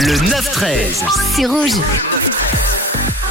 Le 9-13. C'est rouge.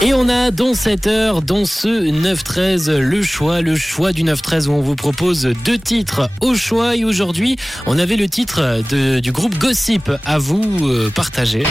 Et on a dans cette heure, dans ce 9-13, le choix, le choix du 9-13 où on vous propose deux titres au choix. Et aujourd'hui, on avait le titre de- du groupe Gossip à vous euh, partager.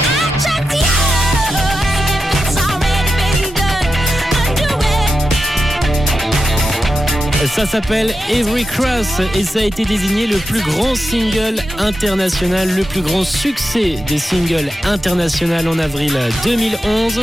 Ça s'appelle Every Cross et ça a été désigné le plus grand single international, le plus grand succès des singles internationaux en avril 2011.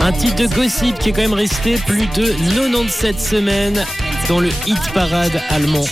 Un titre de gossip qui est quand même resté plus de 97 semaines dans le hit parade allemand.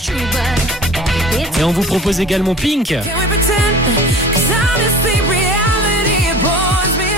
Et on vous propose également Pink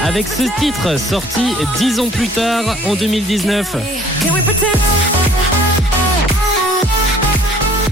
avec ce titre sorti 10 ans plus tard en 2019.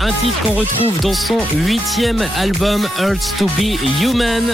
Un titre qu'on retrouve dans son huitième album Earth to Be Human.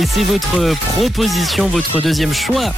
Et c'est votre proposition, votre deuxième choix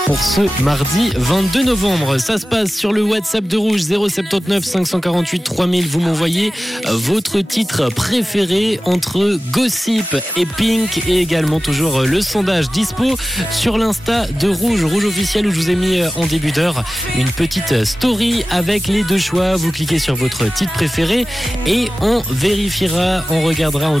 pour ce mardi 22 novembre. Ça se passe sur le WhatsApp de Rouge 079 548 3000. Vous m'envoyez votre titre préféré entre Gossip et Pink et également toujours le sondage dispo sur l'Insta de Rouge, Rouge officiel où je vous ai mis en début d'heure une petite story avec les deux choix. Vous cliquez sur votre titre préféré et on vérifiera, on regardera, on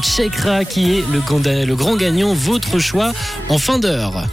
checkera qui est le grand, le grand gagnant, votre choix en fin d'heure.